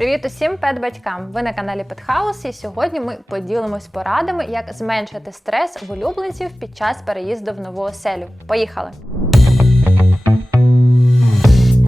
Привіт усім пет-батькам! Ви на каналі Петхаус, і сьогодні ми поділимось порадами, як зменшити стрес в улюбленців під час переїзду в нову оселю. Поїхали!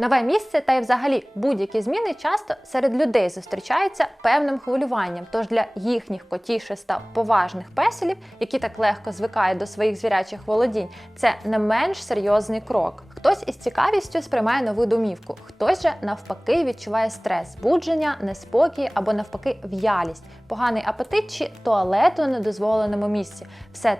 Нове місце та й взагалі будь-які зміни часто серед людей зустрічаються певним хвилюванням. Тож для їхніх котіших та поважних песелів, які так легко звикають до своїх звірячих володінь, це не менш серйозний крок. Хтось із цікавістю сприймає нову домівку, хтось же навпаки відчуває стрес, збудження, неспокій або навпаки в'ялість, поганий апетит чи туалет у недозволеному місці. Все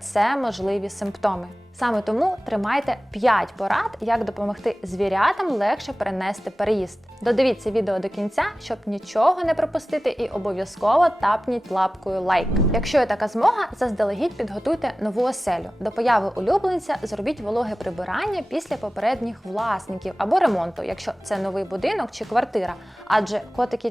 це можливі симптоми. Саме тому тримайте 5 порад, як допомогти звірятам легше перенести переїзд. Додивіться відео до кінця, щоб нічого не пропустити, і обов'язково тапніть лапкою лайк. Якщо є така змога, заздалегідь підготуйте нову оселю. До появи улюбленця зробіть вологе прибирання після попередніх власників або ремонту, якщо це новий будинок чи квартира. Адже котики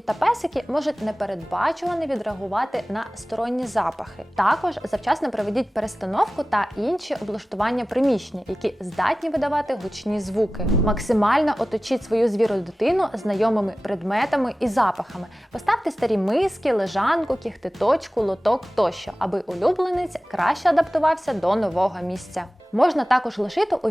та песики можуть непередбачувано відреагувати на сторонні запахи. Також завчасно проведіть перестановку та інші облаштування приміщення, які здатні видавати гучні звуки. Максимально оточіть свою звіру дитину знайомими предметами і запахами. Поставте старі миски, лежанку, кіхтиточку, лоток тощо, аби улюбленець краще адаптувався до нового місця. Можна також лишити у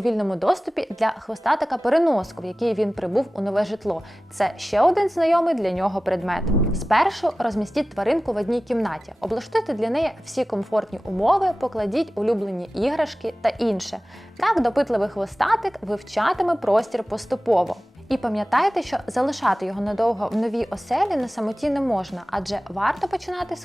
вільному доступі для хвостатика переноску, в який він прибув у нове житло. Це ще один знайомий для нього предмет. Спершу розмістіть тваринку в одній кімнаті, облаштуйте для неї всі комфортні умови, покладіть улюблені іграшки та інше. Так допитливий хвостатик вивчатиме простір поступово. І пам'ятайте, що залишати його надовго в новій оселі на самоті не можна, адже варто починати з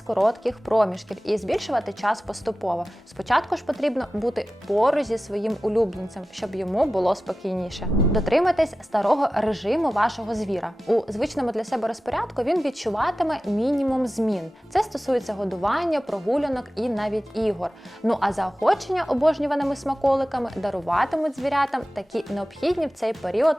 коротких проміжків і збільшувати час поступово. Спочатку ж потрібно бути поруч зі своїм улюбленцем, щоб йому було спокійніше. Дотримайтесь старого режиму вашого звіра. У звичному для себе розпорядку він відчуватиме мінімум змін. Це стосується годування, прогулянок і навіть ігор. Ну а заохочення обожнюваними смаколиками даруватимуть звірятам такі необхідні в цей період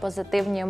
позитивні емоції.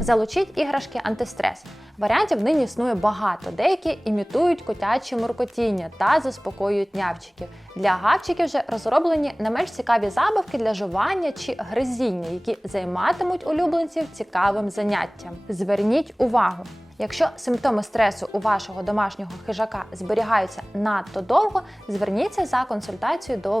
Залучіть іграшки антистрес. Варіантів нині існує багато. Деякі імітують котячі муркотіння та заспокоюють нявчиків. Для гавчиків вже розроблені не менш цікаві забавки для жування чи гризіння, які займатимуть улюбленців цікавим заняттям. Зверніть увагу! Якщо симптоми стресу у вашого домашнього хижака зберігаються надто довго, зверніться за консультацією до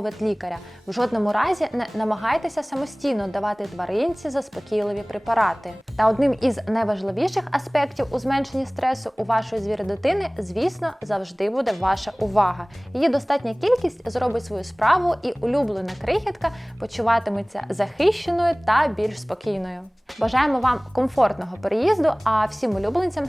ветлікаря. В жодному разі не намагайтеся самостійно давати тваринці заспокійливі препарати. Та одним із найважливіших аспектів у зменшенні стресу у вашої звіродитини, звісно, завжди буде ваша увага. Її достатня кількість зробить свою справу, і улюблена крихітка почуватиметься захищеною та більш спокійною. Бажаємо вам комфортного переїзду, а всім улюбленцям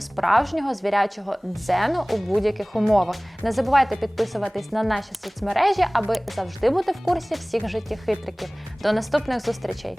справжнього звірячого дзену у будь-яких умовах. Не забувайте підписуватись на наші соцмережі, аби завжди бути в курсі всіх життєхитриків. До наступних зустрічей.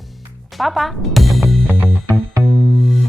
Па-па!